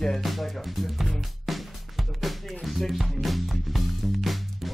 instead. It's like a 15, it's a 15, 16,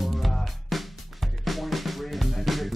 or uh, like a 23 in metric.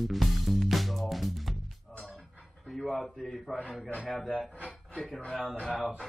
So um, for you out there, you're probably never gonna have that kicking around the house,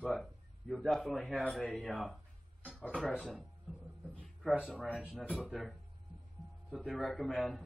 but you'll definitely have a uh, a crescent crescent wrench, and that's what they're that's what they recommend.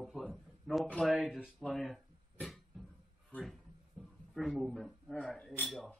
No play, no play, just plenty of free, free movement. All right, there you go.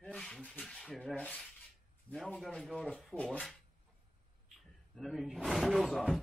Okay, so take care of that. Now we're gonna go to four, and that means you put wheels on.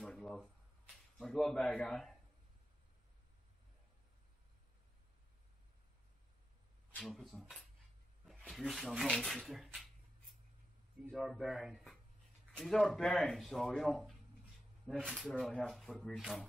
My glove, my glove bag on. Gonna put some grease on those these are bearing. These are bearings, so you don't necessarily have to put grease on. them.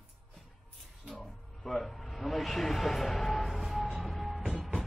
So, but I'll make sure you put the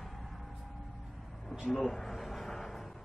put your little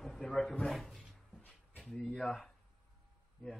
if they recommend the uh, yeah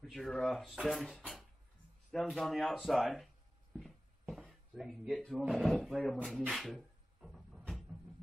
put your uh, stems stems on the outside so you can get to them and inflate them when you need to.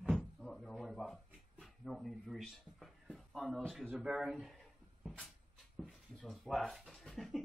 I'm not gonna worry about it. On those because they're bearing. This one's flat.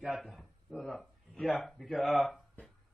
Got to fill it up. Yeah, because uh,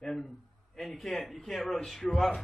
and and you can't you can't really screw up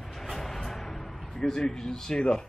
because you can see the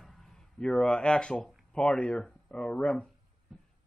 your uh, actual part of your uh, rim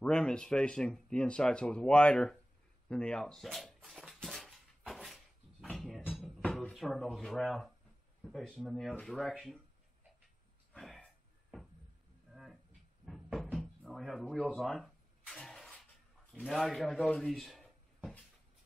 rim is facing the inside, so it's wider than the outside. So you can't really turn those around, face them in the other direction. So now we have the wheels on. Now you're gonna go to these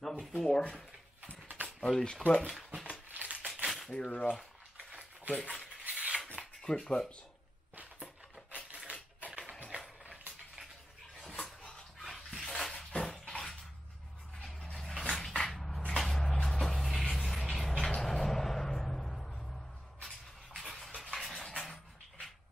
number four are these clips. They are uh, quick quick clips.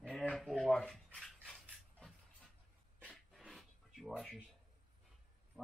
And four washers. Put your washers,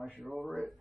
washer over it.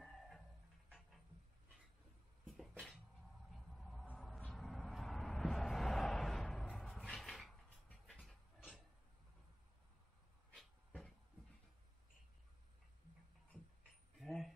Okay.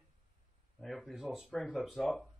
I open these little spring clips up.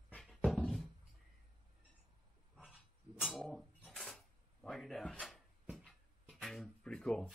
Through the hole, lock it down. And pretty cool.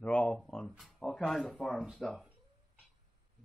They're all on all kinds of farm stuff.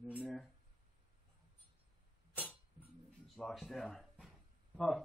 In there. This locks down. Huh.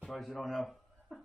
Surprised they don't have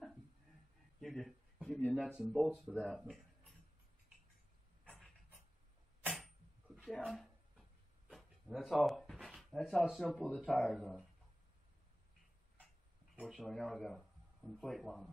give you give you nuts and bolts for that. But click down. And that's how that's how simple the tires are. Fortunately now I gotta inflate one.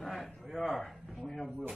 Alright, we are. We have wheels.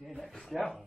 Okay, next step.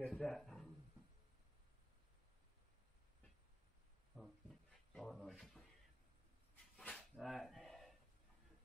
Get that. Oh, noise. Alright.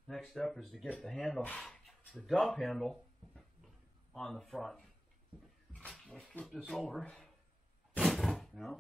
Next step is to get the handle, the dump handle on the front. Let's flip this over. You know.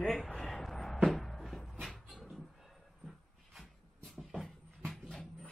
Okay.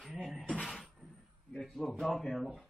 Okay. Got your little dump handle.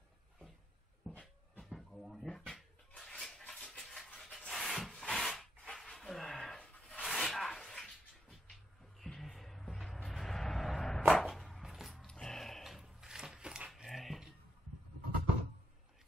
Go on here.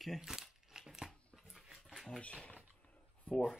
Okay. There's four.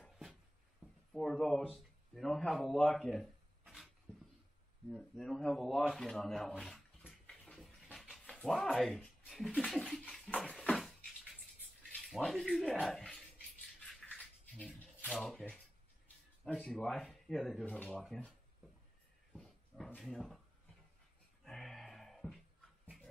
Four of those. They don't have a lock in. They don't have a lock in on that one. Why? why did you do that? Hmm. Oh, okay. I see why. Yeah, they do have a lock in. Oh, yeah.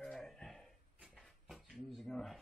Alright. So these are gonna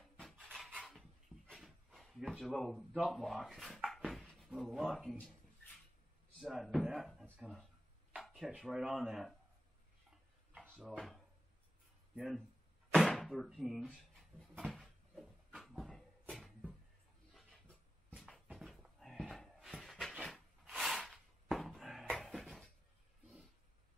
you get your little dump lock, little locking side of that. That's gonna catch right on that. So again, 13s.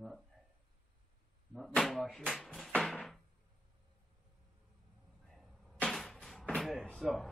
Not, not no washer. Okay, so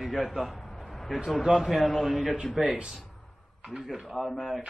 you got the get your dump handle and you got your base. These got the automatic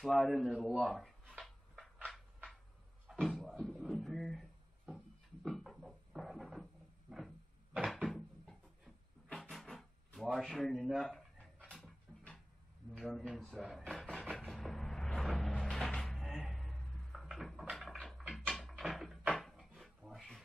slide in there the lock. Slide here. Washer and your nut. And on the inside. Washer.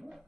Nut.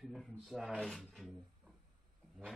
Two different sizes here. Right?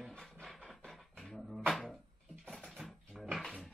You not notice that? Yeah, that's same.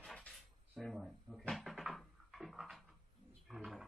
Same line. Okay. Let's peel that.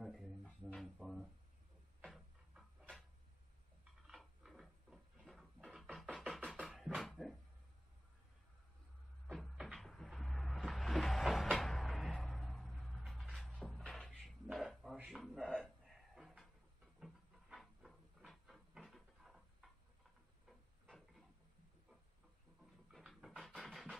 Okay, it's not fun. Okay. Nut, wash your nut.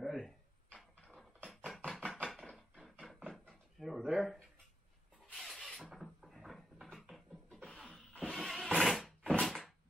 Ready. We're there.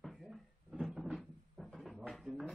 Okay. Locked in there.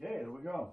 Okay. There we go.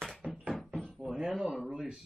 The handle and it releases.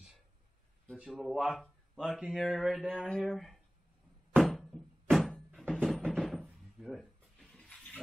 That's your little lock locking area right down here.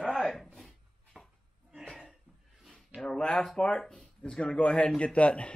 All right. And our last part is going to go ahead and get that,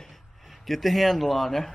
get the handle on there.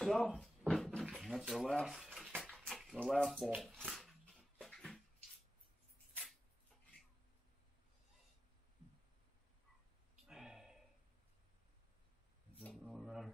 So. That's our last, the last bolt. It doesn't really matter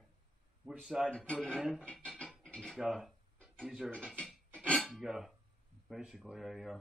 side you put it in. It's got these are you got basically a uh,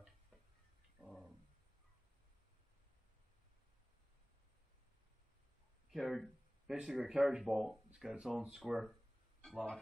um, carriage basically a carriage bolt. It's got its own square lock.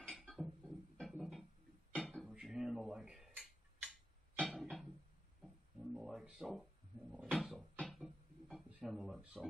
Which you handle like handle like so. Handle like so. Just handle like so.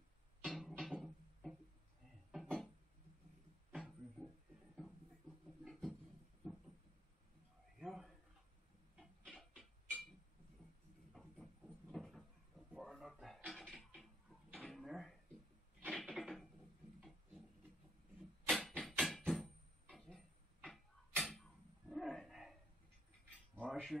Show me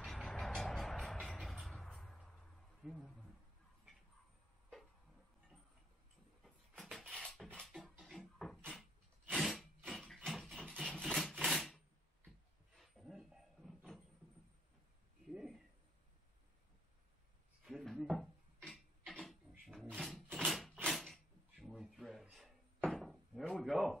threads. There we go.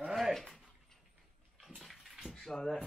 All right. Saw that.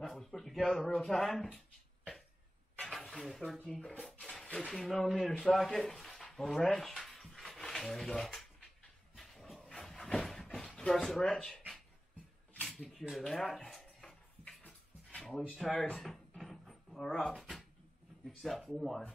That was put together real time. This is a 13, 13 millimeter socket or wrench. And uh, crescent wrench. Of that. All these tires are up except for one.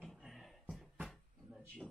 And that's you.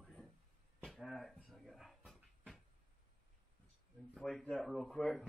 I gotta inflate that real quick.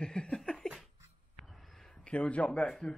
Okay, we'll jump back to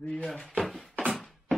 the uh,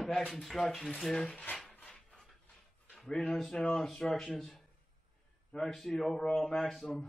back instructions here. Read and understand all instructions. Not exceed overall maximum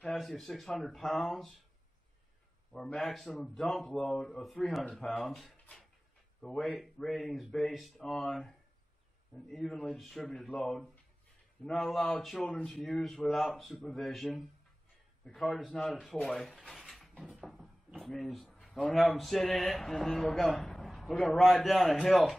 capacity of 600 pounds or maximum dump load of 300 pounds. The weight rating is based on an evenly distributed load. Do not allow children to use without supervision. The cart is not a toy. Which means don't have them sit in it and then we're gonna we're gonna ride down a hill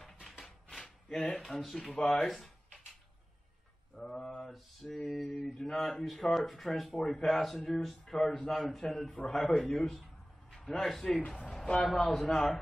in it unsupervised. Uh, let's see. Do not use cart for transporting passengers. The cart is not intended for highway use. Do not exceed five miles an hour.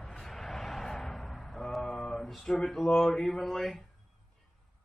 Uh, distribute the load evenly.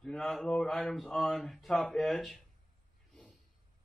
Do not load items on top edge.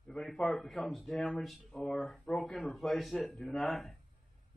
If any part becomes damaged or broken, replace it. Do not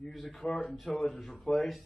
use the cart until it is replaced.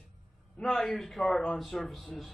Do not use cart on surfaces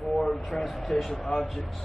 for the transportation of objects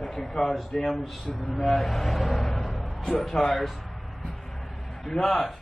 that can cause damage to the pneumatic tires. Do not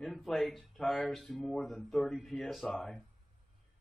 inflate tires to more than 30 psi.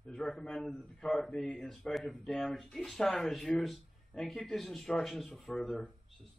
It is recommended that the cart be inspected for damage each time it's used and keep these instructions for further assistance.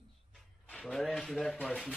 So that answered that question.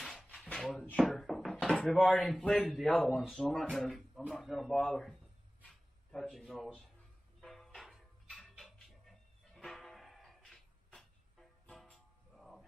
I wasn't sure. They've already inflated the other ones, so I'm not gonna I'm not gonna bother touching those. Um,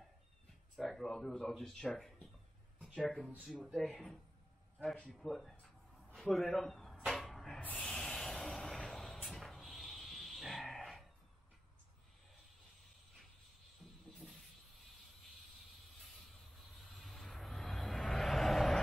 in fact, what I'll do is I'll just check check them and see what they actually put put in them.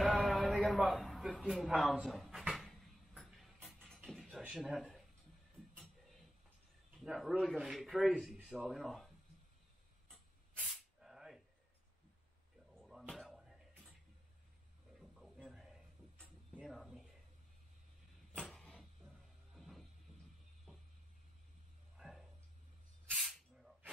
Uh, they got about 15 pounds them. So I shouldn't have to. Not really gonna get crazy, so you know. On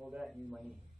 on that and use my knee.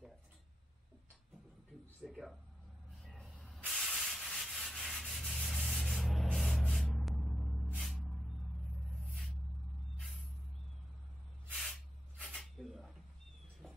To that too stick up.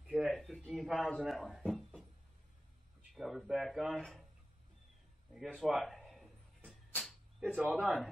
Okay, 15 pounds in that one. Put your covers back on. And guess what? It's all done.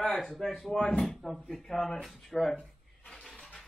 Alright, so thanks for watching. Don't forget to comment, subscribe.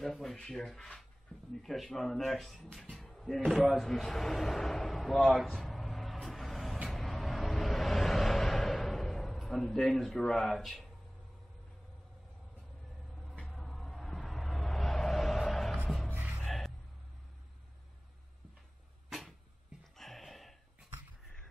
Definitely share. You catch me on the next Dana Crosby's vlogs. Under Dana's garage.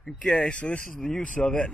Okay, so this is the use of it.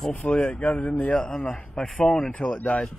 Hopefully, I got it in the uh, on the, my phone until it died.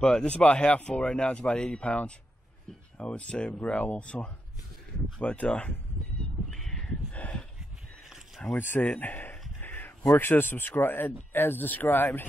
But this is about half full right now. It's about 80 pounds, I would say, of gravel. So, but uh, I would say it works as as described.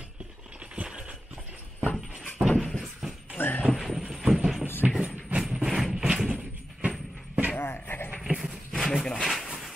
Alright. Making an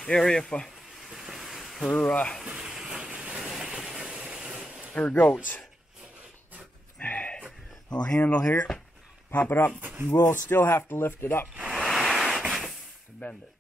area for her uh, her goats. Little handle here, pop it up. You will still have to lift it up to bend it,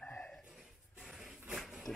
to,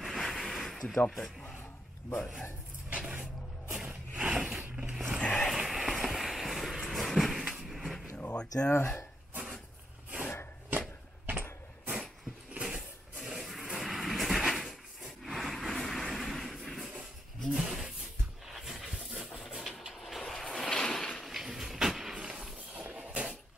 to dump it, but. Go like that.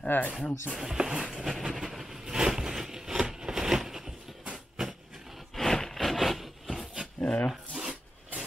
All right, I'm just Yeah.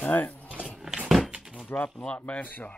All right. We'll drop and lock back so.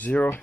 Zero,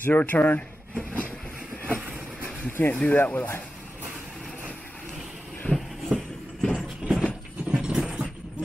zero turn. You can't do that with a.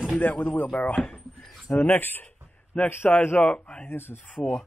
Do that with a wheelbarrow. Now the next, next size up. This is four.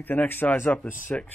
Think the next size up is six,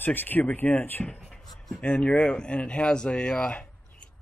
six cubic inch, and you're and it has a uh,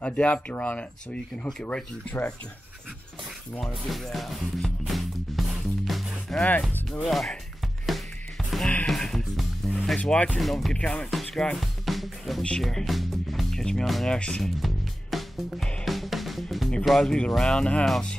adapter on it, so you can hook it right to your tractor. If you want to do that. All right, so there we are. Thanks for watching. Don't forget to comment, subscribe, love and share. Catch me on the next. New Crosby's around the house.